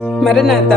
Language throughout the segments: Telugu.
మరణాత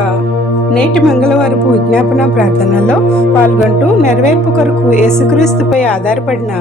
నేటి మంగళవారపు విజ్ఞాపన ప్రార్థనలో పాల్గొంటూ నెరవేర్పు కొరకు యేసుక్రీస్తుపై ఆధారపడిన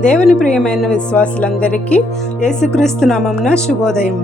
దేవుని ప్రియమైన విశ్వాసులందరికీ యేసుక్రీస్తు నామంన శుభోదయం.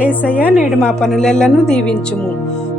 ఏసయ్య నేడు మా పనులెల్లను దీవించుము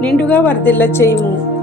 నిండుగా వర్ధిల్ల చేయుము.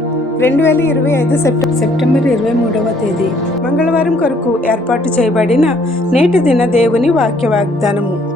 రెండు వేల ఇరవై ఐదు సెప్టెంబర్ సెప్టెంబర్ ఇరవై మూడవ తేదీ మంగళవారం కొరకు ఏర్పాటు చేయబడిన నేటి దిన దేవుని వాక్య వాగ్దానము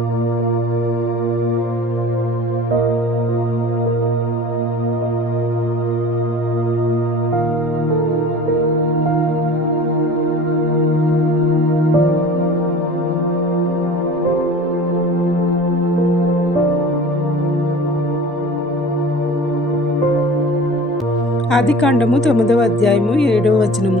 ఆది కాండము తొమ్మిదవ అధ్యాయము ఏడవ వచనము.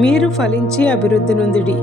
మీరు ఫలించి అభివృద్ధి నొందిడి.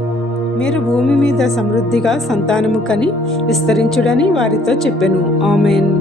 మీరు భూమి మీద సమృద్ధిగా సంతానము కని విస్తరించుడని వారితో చెప్పెను. ఆమెన్.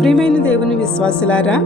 ప్రియమైన దేవుని విశ్వాసులారా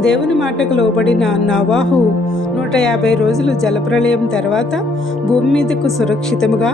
దేవుని మాటకు లోబడిన నవాహు నూట యాభై రోజులు జలప్రలయం తర్వాత భూమి మీదకు సురక్షితముగా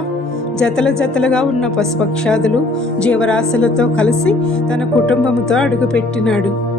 జతల జతలుగా ఉన్న పశుపక్షాదులు జీవరాశులతో కలిసి తన కుటుంబంతో అడుగుపెట్టినాడు.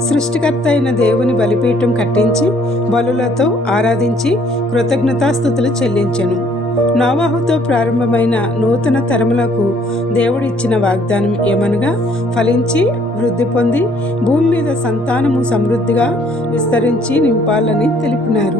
సృష్టికర్త అయిన దేవుని బలిపీఠం కట్టించి బలులతో ఆరాధించి కృతజ్ఞతాస్థుతులు చెల్లించెను. నోవాహుతో ప్రారంభమైన నూతన తరములకు దేవుడిచ్చిన వాగ్దానం ఏమనగా ఫలించి వృద్ధి పొంది భూమి మీద సంతానము సమృద్ధిగా విస్తరించి నింపాలని తెలిపినారు.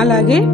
అలాగే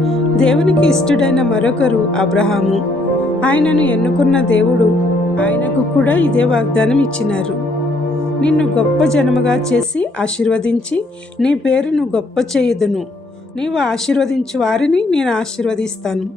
దేవునికి ఇష్టడైన మరొకరు అబ్రహాము. ఆయనను ఎన్నుకున్న దేవుడు ఆయనకు కూడా ఇదే వాగ్దానం ఇచ్చినారు. నిన్ను గొప్ప జనముగా చేసి ఆశీర్వదించి నీ పేరును గొప్ప చేయుదును. నీవు ఆశీర్వదించు వారిని నేను ఆశీర్వదిస్తాను.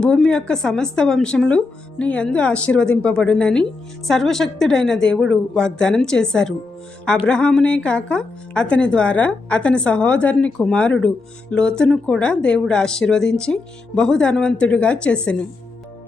భూమి యొక్క సమస్త వంశములు నీ ఎందు ఆశీర్వదింపబడునని సర్వశక్తుడైన దేవుడు వాగ్దానం చేశారు. అబ్రహామునే కాక అతని ద్వారా అతని సహోదరుని కుమారుడు లోతును కూడా దేవుడు ఆశీర్వదించి బహుధనవంతుడిగా చేసెను.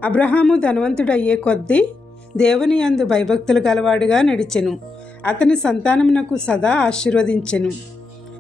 అబ్రహాము ధనవంతుడయ్యే కొద్దీ దేవుని యందు భయభక్తులు గలవాడుగా నడిచెను. అతని సంతానమునకు సదా ఆశీర్వదించెను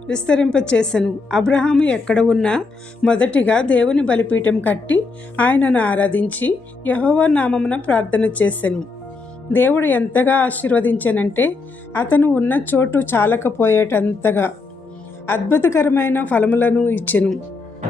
విస్తరింపచేసెను. అబ్రహాము ఎక్కడ ఉన్నా మొదటిగా దేవుని బలిపీఠం కట్టి ఆయనను ఆరాధించి యహోవా నామమున ప్రార్థన చేసెను. దేవుడు ఎంతగా ఆశీర్వదించానంటే అతను ఉన్న చోటు చాలకపోయేటంతగా అద్భుతకరమైన ఫలములను ఇచ్చెను.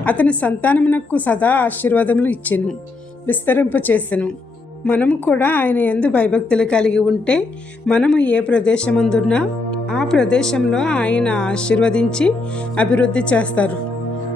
అతని సంతానమునకు సదా ఆశీర్వాదములు ఇచ్చెను విస్తరింపచేసెను. మనము కూడా ఆయన ఎందు భయభక్తులు కలిగి ఉంటే మనము ఏ ప్రదేశమందున్నా ఆ ప్రదేశంలో ఆయన ఆశీర్వదించి అభివృద్ధి చేస్తారు.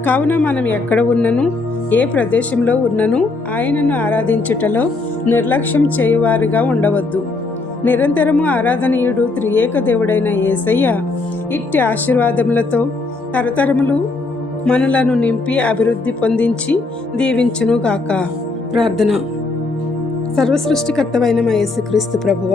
కావున మనం ఎక్కడ ఉన్నను ఏ ప్రదేశంలో ఉన్నను ఆయనను ఆరాధించుటలో నిర్లక్ష్యం చేయువారుగా ఉండవద్దు. నిరంతరము ఆరాధనీయుడు త్రియేక దేవుడైన యేసయ్య ఇట్టి ఆశీర్వాదములతో తరతరములు మనలను నింపి అభివృద్ధి పొందించి దీవించునుగాక. ప్రార్థన. సర్వసృష్టికర్తవైన మా యేసుక్రీస్తు ప్రభువ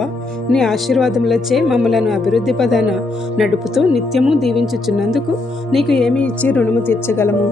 నీ ఆశీర్వాదములచే మమ్మలను అభివృద్ధి పదాన నడుపుతూ నిత్యము దీవించుచున్నందుకు నీకు ఏమి ఇచ్చి రుణము తీర్చగలము?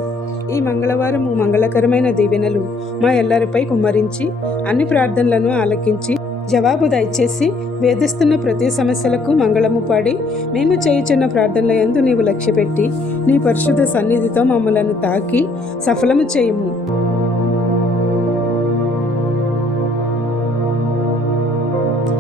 ఈ మంగళవారము మంగళకరమైన దీవెనలు మా ఎల్లరిపై కుమ్మరించి అన్ని ప్రార్థనలను ఆలకించి జవాబు దయచేసి వేధిస్తున్న ప్రతి సమస్యలకు మంగళము పాడి మేము చేయుచున్న ప్రార్థనల యందు నీవు లక్ష్యపెట్టి నీ పరిశుద్ధ సన్నిధితో మమ్మలను తాకి సఫలము చేయుము.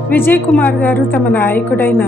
విజయ్ కుమార్ గారు తమ నాయకుడైన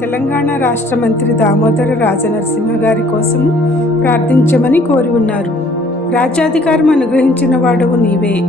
తెలంగాణ రాష్ట్ర మంత్రి దామోదర రాజనరసింహ గారి కోసం ప్రార్థించమని కోరి ఉన్నారు. రాజ్యాధికారం అనుగ్రహించిన వాడవు నీవే.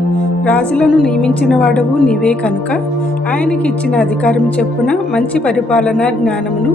రాజులను నియమించిన వాడవు నీవే కనుక ఆయనకి ఇచ్చిన అధికారం చెప్పున మంచి పరిపాలన జ్ఞానమును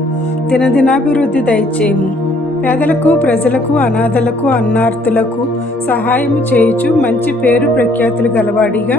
దినదినాభివృద్ధి దయచేయము. పేదలకు ప్రజలకు అనాథలకు అన్నార్థులకు సహాయము చేయుచు మంచి పేరు ప్రఖ్యాతులు గలవాడిగా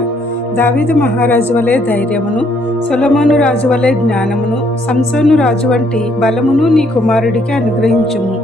దావీదు మహారాజు వలె ధైర్యమును సులమాను రాజు వలె జ్ఞానమును సంసోను రాజు వంటి బలమును నీ కుమారుడికి అనుగ్రహించుము.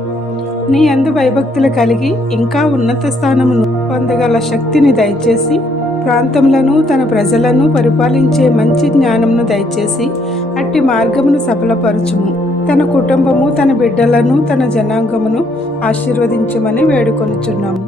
నీ అందు భయభక్తులు కలిగి ఇంకా ఉన్నత స్థానమును పొందగల శక్తిని దయచేసి ప్రాంతములను తన ప్రజలను పరిపాలించే మంచి జ్ఞానమును దయచేసి అట్టి మార్గమును సఫలపరచుము. తన కుటుంబము తన బిడ్డలను తన జనాంగమును ఆశీర్వదించమని వేడుకొనుచున్నాము.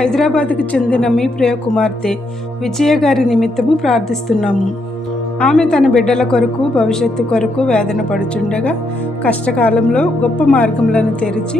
హైదరాబాద్కు చెందిన మీ ప్రియ కుమార్తె విజయ గారి నిమిత్తము ప్రార్థిస్తున్నాము. ఆమె తన బిడ్డల కొరకు భవిష్యత్తు కొరకు వేదన పడుచుండగా కష్టకాలంలో గొప్ప మార్గములను తెరిచి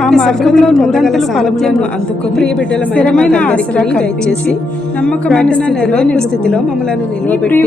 ఆ మార్గంలో నూరంతల ఫలములను అందుకుని ప్రియ బిడ్డల స్థిరమైన ఆసరా కల్పించి నమ్మకమైన స్థితిలో నెరవేర్పు మమ్మలను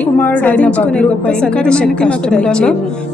కుమారుడైన బబులు భయంకరమైన కష్టములలో.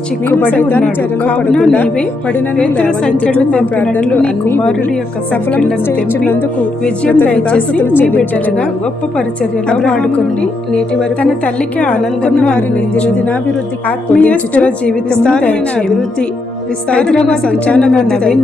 చిక్కుబడి ఉన్నాడు. కావున నీవే సంఖ్యలు తెంపినట్లు నీ కుమారుడి యొక్క విజయం దయచేసి మీ బిడ్డలుగా. గొప్ప పరిచర్యలో వాడుకుని నేటి వరకు తన తల్లికి ఆనందం వారిని దినదినాభివృద్ధి ఆత్మీయ స్థిర దయచేయము. అభివృద్ధి విస్తారమైన నవీన్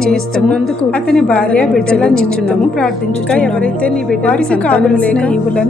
అతని భార్య వందనములు బిడ్డల నిమిత్తము చెల్లించుచున్నాము. ఇంకా ప్రార్థించుచున్నాము ఎవరైతే నీ వారికి లేక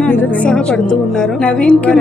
నిరుత్సాహపడుతూ. ఉన్నారో నవీన్కి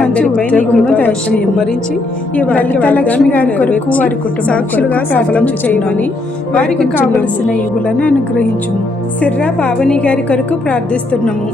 ఈ లలిత లక్ష్మి గారి కొరకు వారి కుటుంబం సాక్షులుగా సఫలం. చేయమని వారికి. కావలసిన ఈవులను అనుగ్రహించుము సిర్రా పావని గారి కొరకు ప్రార్థిస్తున్నాము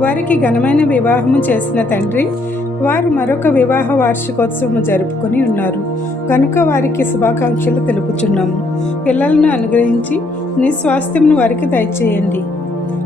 వారికి ఘనమైన వివాహము చేసిన తండ్రి వారు మరొక వివాహ వార్షికోత్సవం జరుపుకొని ఉన్నారు. కనుక వారికి శుభాకాంక్షలు తెలుపుచున్నాము పిల్లలను అనుగ్రహించి నీ స్వాస్థ్యంను వారికి దయచేయండి.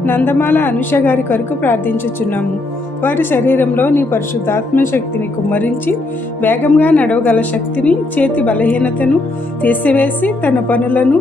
నందమాల అనుష గారి కొరకు ప్రార్థించుచున్నాము. వారి శరీరంలో నీ పరిశుద్ధాత్మ శక్తిని కుమ్మరించి వేగంగా నడవగల శక్తిని చేతి బలహీనతను తీసివేసి తన పనులను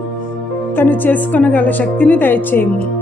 తను చేసుకొనగల శక్తిని దయచేయము.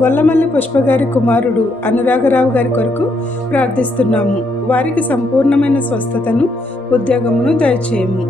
గొల్లమల్లి పుష్పగారి కుమారుడు అనురాగరావు గారి కొరకు ప్రార్థిస్తున్నాము. వారికి సంపూర్ణమైన స్వస్థతను ఉద్యోగమును దయచేయము.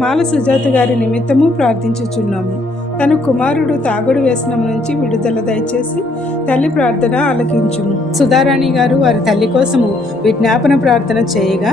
మాల సుజాత గారి నిమిత్తము ప్రార్థించుచున్నాము. తన కుమారుడు తాగుడు వ్యసనం నుంచి విడుదల దయచేసి తల్లి ప్రార్థన ఆలకించుము. సుధారాణి గారు వారి తల్లి కోసము విజ్ఞాపన ప్రార్థన చేయగా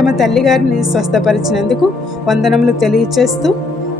తమ తల్లిగారిని స్వస్థపరిచినందుకు వందనములు తెలియచేస్తూ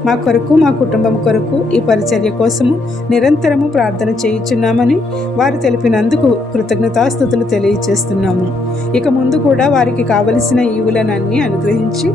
మా కొరకు మా కుటుంబం కొరకు ఈ పరిచర్య కోసము నిరంతరము ప్రార్థన చేయుచున్నామని వారు తెలిపినందుకు కృతజ్ఞతాస్థుతులు తెలియచేస్తున్నాము. ఇక ముందు కూడా వారికి కావలసిన ఈవులనన్నీ అనుగ్రహించి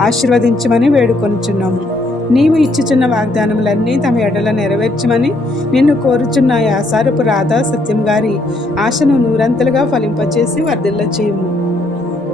ఆశీర్వదించమని వేడుకొనుచున్నాము. నీవు ఇచ్చుచున్న వాగ్దానములన్నీ తమ ఎడల నెరవేర్చమని నిన్ను కోరుచున్న యాసారపు రాధా సత్యం గారి ఆశను నూరంతలుగా ఫలింపచేసి వర్ధిల్ల చేయము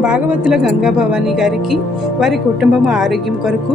భాగవతుల గంగా భవానీ గారికి వారి కుటుంబం ఆరోగ్యం కొరకు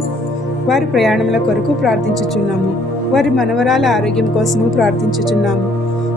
వారి ప్రయాణముల కొరకు ప్రార్థించుచున్నాము. వారి మనవరాల ఆరోగ్యం కోసము ప్రార్థించుచున్నాము.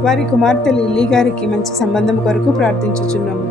వారి కుమార్తె లిల్లీ గారికి మంచి సంబంధం కొరకు ప్రార్థించుచున్నాము.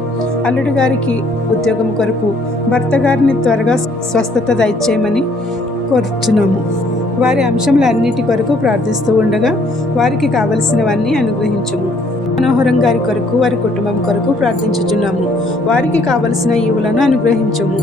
అల్లుడు గారికి ఉద్యోగం కొరకు భర్త గారిని త్వరగా స్వస్థత దయచేయమని కోరుచున్నాము. వారి అంశములన్నిటి కొరకు ప్రార్థిస్తూ ఉండగా వారికి కావలసినవన్నీ అనుగ్రహించుము. మనోహరం గారి కొరకు వారి కుటుంబం కొరకు ప్రార్థించుచున్నాము. వారికి కావలసిన ఈవులను అనుగ్రహించము.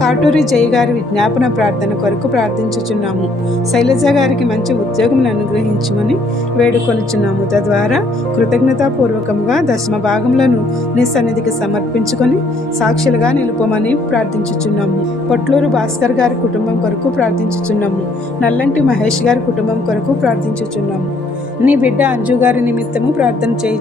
కాటూరి జయ గారి విజ్ఞాపన ప్రార్థన కొరకు ప్రార్థించుచున్నాము. శైలజ గారికి మంచి ఉద్యోగం అనుగ్రహించమని వేడుకొనుచున్నాము. తద్వారా కృతజ్ఞతాపూర్వకంగా దశమ భాగములను నీ సన్నిధికి సమర్పించుకొని సాక్షులుగా నిలుపమని ప్రార్థించుచున్నాము. పొట్లూరు భాస్కర్ గారి కుటుంబం కొరకు ప్రార్థించుచున్నాము. నల్లంటి మహేష్ గారి కుటుంబం కొరకు ప్రార్థించుచున్నాము. నీ బిడ్డ అంజు గారి నిమిత్తము ప్రార్థన చేయి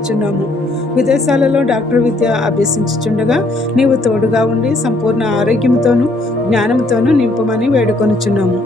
చేయుచున్నాము విదేశాలలో డాక్టర్ విద్య అభ్యసించుచుండగా నీవు తోడుగా ఉండి సంపూర్ణ ఆరోగ్యంతోనూ జ్ఞానంతోనూ నింపమని వేడుకొనుచున్నాము.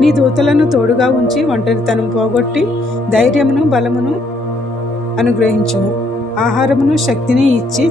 నీ దూతలను తోడుగా ఉంచి ఒంటరితనం పోగొట్టి ధైర్యమును బలమును అనుగ్రహించుము. ఆహారమును శక్తిని ఇచ్చి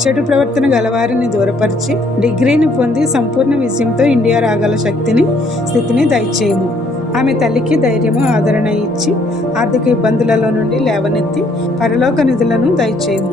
చెడు ప్రవర్తన గలవారిని దూరపరిచి డిగ్రీని పొంది సంపూర్ణ విజయంతో ఇండియా రాగల శక్తిని స్థితిని దయచేయము. ఆమె తల్లికి ధైర్యము ఆదరణ ఇచ్చి ఆర్థిక ఇబ్బందులలో నుండి లేవనెత్తి పరలోక నిధులను దయచేయము.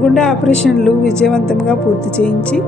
గుండె ఆపరేషన్లు విజయవంతంగా పూర్తి చేయించి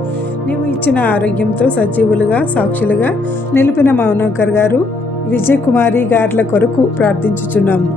నీవు ఇచ్చిన ఆరోగ్యంతో సజీవులుగా సాక్షులుగా నిలిపిన మౌనకర్ గారు విజయ్ కుమారి గార్ల కొరకు ప్రార్థించుచున్నాము.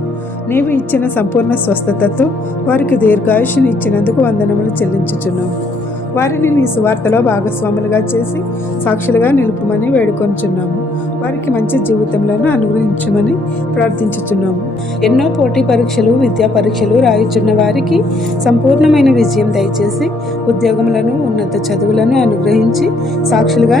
నీవు ఇచ్చిన సంపూర్ణ స్వస్థతతో వారికి దీర్ఘాయుషుని ఇచ్చినందుకు వందనములు చెల్లించుచున్నాము. వారిని నీ సువార్తలో భాగస్వాములుగా చేసి సాక్షులుగా నిలుపుమని వేడుకొంచున్నాము. వారికి మంచి జీవితంలో అనుగ్రహించమని ప్రార్థించుచున్నాము. ఎన్నో పోటీ పరీక్షలు విద్యా పరీక్షలు రాయిచున్న వారికి సంపూర్ణమైన విజయం దయచేసి ఉద్యోగములను ఉన్నత చదువులను అనుగ్రహించి సాక్షులుగా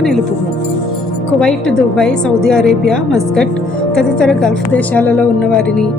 నిలుపుము. Kuwait Dubai Saudi Arabia Muscat తదితర గల్ఫ్ దేశాలలో ఉన్న వారిని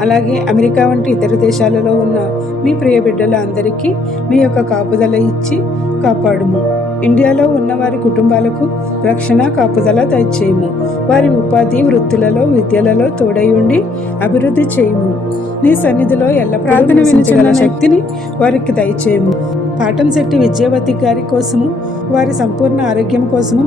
అలాగే అమెరికా వంటి ఇతర దేశాలలో ఉన్న మీ ప్రియ బిడ్డల అందరికీ మీ యొక్క కాపుదల ఇచ్చి కాపాడుము. ఇండియాలో ఉన్న వారి కుటుంబాలకు రక్షణ కాపుదల దయచేయము. వారి ఉపాధి వృత్తులలో విద్యలలో తోడై ఉండి అభివృద్ధి చేయము. నీ సన్నిధిలో ఎల్ల ప్రార్థన వినిచగల శక్తిని వారికి దయచేయము. పాఠం శెట్టి విజయవతి గారి కోసము వారి సంపూర్ణ ఆరోగ్యం కోసము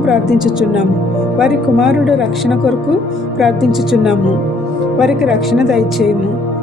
ప్రార్థించుచున్నాము. వారి కుమారుడు రక్షణ కొరకు ప్రార్థించుచున్నాము. వారికి రక్షణ దయచేయము.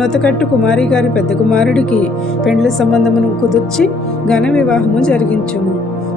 నొతకట్టు కుమారి గారి పెద్ద కుమారుడికి పెండ్లి సంబంధమును కుదుర్చి ఘన వివాహము జరిగించుము.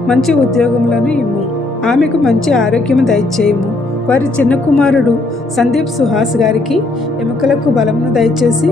మంచి ఉద్యోగములను ఇమ్ము. ఆమెకు మంచి ఆరోగ్యము దయచేయము. వారి చిన్న కుమారుడు సందీప్ సుహాస్ గారికి ఎముకలకు బలమును దయచేసి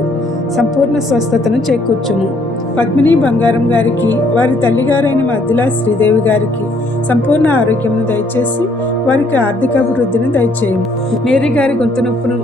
సంపూర్ణ స్వస్థతను చేకూర్చుము. పద్మిని బంగారం గారికి వారి తల్లిగారైన మద్దిలా శ్రీదేవి గారికి సంపూర్ణ ఆరోగ్యమును దయచేసి వారికి ఆర్థిక అభివృద్ధిని దయచేయము. మేరీ గారి గొంతు నొప్పును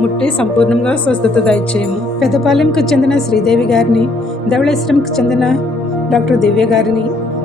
ముట్టి సంపూర్ణంగా స్వస్థత దయచేయము. పెద్దపాలెంకు చెందిన శ్రీదేవి గారిని ధవళేశ్వరంకు చెందిన డాక్టర్ దివ్య గారిని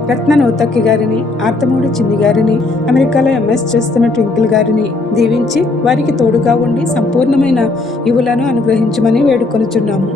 రత్న నౌతక్కి గారిని ఆర్తమూడి చిన్ని గారిని అమెరికాలో ఎంఎస్ చేస్తున్న ట్వింకిల్ గారిని దీవించి వారికి తోడుగా ఉండి సంపూర్ణమైన ఇవులను అనుగ్రహించమని వేడుకొనుచున్నాము.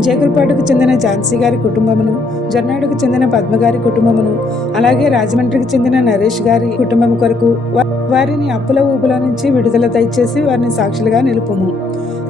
జేగురుపాటుకు చెందిన ఝాన్సీ గారి కుటుంబమును జొన్నాడుకు చెందిన పద్మ గారి కుటుంబమును అలాగే రాజమండ్రికి చెందిన నరేష్ గారి కుటుంబం కొరకు వారిని అప్పుల ఊపుల నుంచి విడుదల దయచేసి వారిని సాక్షులుగా నిలుపుము.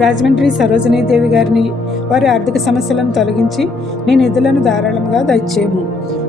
రాజమండ్రి సరోజినీదేవి గారిని వారి ఆర్థిక సమస్యలను తొలగించి నీ నిధులను ధారాళంగా దయచేయము.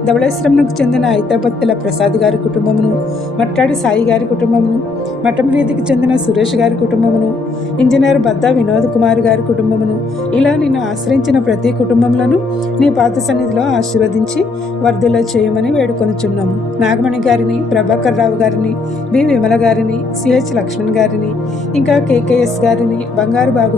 ధవళేశ్వరంకు చెందిన ఐతాపత్తుల ప్రసాద్ గారి కుటుంబమును మట్టాడి సాయి గారి కుటుంబమును మఠం వీధికి చెందిన సురేష్ గారి కుటుంబమును ఇంజనీర్ బద్దా వినోద్ కుమార్ గారి కుటుంబమును ఇలా నిన్ను ఆశ్రయించిన ప్రతి కుటుంబములను నీ పాత సన్నిధిలో ఆశీర్వదించి వర్ధిల్ల చేయమని వేడుకొనుచున్నాము. నాగమణి గారిని ప్రభాకర్ రావు గారిని బి విమల గారిని సిహెచ్ లక్ష్మణ్ గారిని ఇంకా కేకేఎస్ గారిని బంగారు బాబు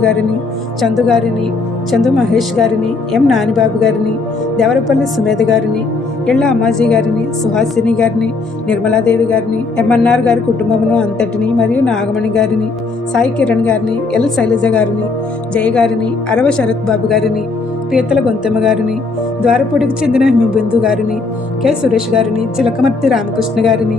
గారిని చందు గారిని చందు మహేష్ గారిని ఎం నానిబాబు గారిని దేవరపల్లి సుమేధ గారిని ఇళ్ళ అమ్మాజీ గారిని సుహాసిని గారిని నిర్మలాదేవి గారిని ఎంఎన్ఆర్ గారి కుటుంబమును అంతటిని మరియు నాగమణి గారిని సాయి కిరణ్ గారిని ఎల్ శైలజ గారిని జయ గారిని అరవ శరత్ బాబు గారిని పీతల గొంతమ్మ గారిని ద్వారపూడికి చెందిన హిమబిందు గారిని కె సురేష్ గారిని చిలకమర్తి రామకృష్ణ గారిని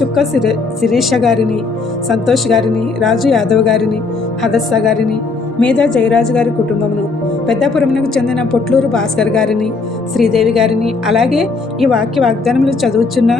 చుక్క శిర శిరీష గారిని సంతోష్ గారిని రాజు యాదవ్ గారిని హదస్స గారిని మేధా జయరాజు గారి కుటుంబమును పెద్దపురమునకు చెందిన పొట్లూరు భాస్కర్ గారిని శ్రీదేవి గారిని అలాగే ఈ వాక్య వాగ్దానములు చదువుచున్న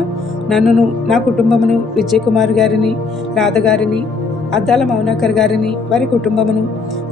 నన్నును నా కుటుంబమును విజయ్ కుమార్ గారిని రాధ గారిని అద్దాల మౌనాకర్ గారిని వారి కుటుంబమును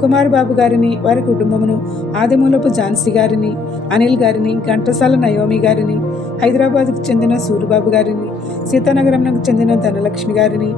కుమార్ బాబు గారిని వారి కుటుంబమును ఆదిమూలపు ఝాన్సీ గారిని అనిల్ గారిని ఘంటసాల నయోమి గారిని హైదరాబాద్కు చెందిన సూరిబాబు గారిని సీతానగరంకు చెందిన ధనలక్ష్మి గారిని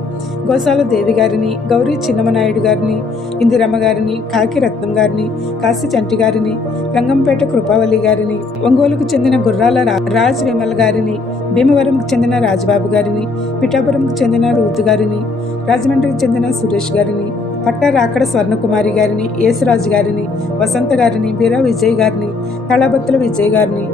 గోసాల దేవి గారిని గౌరీ చిన్నమనాయుడు గారిని ఇందిరమ్మ గారిని కాకి రత్నం గారిని కాశీ చంటి గారిని రంగంపేట కృపావల్లి గారిని ఒంగోలుకు చెందిన గుర్రాల రాజ్ విమల్ గారిని భీమవరంకు చెందిన రాజబాబు గారిని పిఠాపురంకు చెందిన రూతు గారిని రాజమండ్రికి చెందిన సురేష్ గారిని పట్ట రాకడ స్వర్ణకుమారి గారిని యేసురాజు గారిని వసంత గారిని బీరా విజయ్ గారిని తళబత్తుల విజయ్ గారిని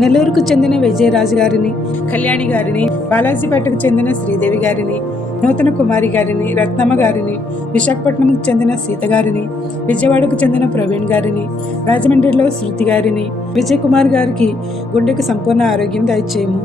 నెల్లూరుకు చెందిన విజయరాజు గారిని కళ్యాణి గారిని బాలాజీపేటకు చెందిన శ్రీదేవి గారిని నూతన కుమారి గారిని రత్నమ్మ గారిని విశాఖపట్నంకు చెందిన సీత గారిని విజయవాడకు చెందిన ప్రవీణ్ గారిని రాజమండ్రిలో శృతి గారిని విజయ్ కుమార్ గారికి గుండెకు సంపూర్ణ ఆరోగ్యం దయచేయము.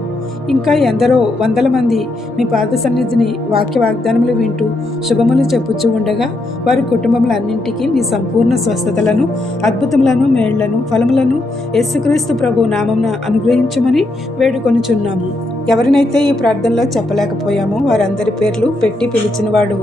ఇంకా ఎందరో వందల మంది మీ పాద సన్నిధిని వాక్య వాగ్దానములు వింటూ శుభములు చెప్పుచూ ఉండగా వారి కుటుంబములన్నింటికీ నీ సంపూర్ణ స్వస్థతలను అద్భుతములను మేళ్ళను ఫలములను యేసుక్రీస్తు ప్రభు నామంన అనుగ్రహించమని వేడుకొనుచున్నాము. ఎవరినైతే ఈ ప్రార్థనలో చెప్పలేకపోయామో వారందరి పేర్లు పెట్టి పిలిచినవాడు.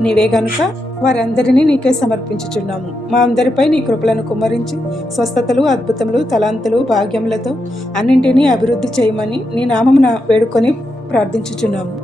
నీవే గనుక వారందరినీ నీకే సమర్పించుచున్నాము. మా అందరిపై నీ కృపలను కుమ్మరించి స్వస్థతలు అద్భుతములు తలాంతులు భాగ్యములతో అన్నింటినీ అభివృద్ధి చేయమని నీ నామమున వేడుకొని ప్రార్థించుచున్నాము.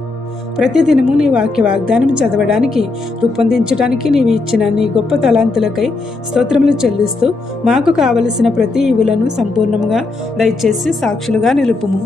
ప్రతిదినము నీ వాక్య వాగ్దానం చదవడానికి రూపొందించడానికి నీవు ఇచ్చిన నీ గొప్ప తలాంతులకై స్తోత్రములు చెల్లిస్తూ మాకు కావలసిన ప్రతి ఇవులను సంపూర్ణంగా దయచేసి సాక్షులుగా నిలుపుము.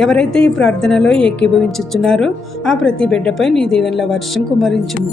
ఎవరైతే ఈ ప్రార్థనలో ఏకీభవించుచున్నారో ఆ ప్రతి బిడ్డపై నీ దీవెనల వర్షం కుమరించుము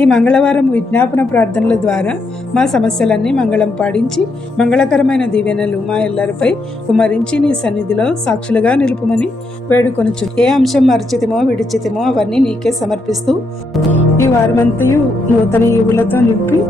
ఈ మంగళవారం విజ్ఞాపన ప్రార్థనల ద్వారా మా సమస్యలన్నీ మంగళం పాడించి మంగళకరమైన దీవెనలు మా ఎల్లరిపై కుమరించి నీ సన్నిధిలో సాక్షులుగా నిలుపుమని వేడుకొనుచు. ఏ అంశం మరిచితిమో విడిచితిమో అవన్నీ నీకే సమర్పిస్తూ ఈ వారమంతయు నూతన ఈవులతో నింపి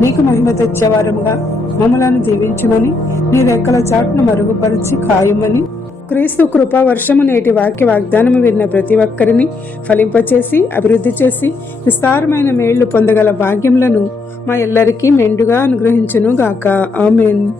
నీకు మహిమ తెచ్చే వారముగా మమ్మలను దీవించుమని నీ రెక్కల చాటును మరుగుపరిచి ఖాయమని క్రీస్తు కృపా వర్షము నేటి వాక్య వాగ్దానము విన్న ప్రతి ఒక్కరిని ఫలింపచేసి అభివృద్ధి చేసి విస్తారమైన మేళ్ళు పొందగల భాగ్యములను మా ఎల్లరికీ మెండుగా అనుగ్రహించును గాక. ఆమెన్.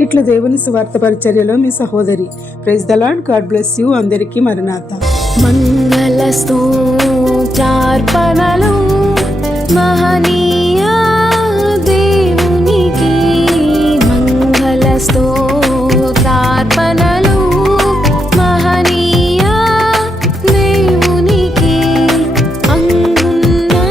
ఇట్లా దేవుని సువార్త పరిచర్యలో మీ సహోదరి praise the Lord God bless you. అందరికీ మరణాత. మంగళ స్తోత్రార్పణలు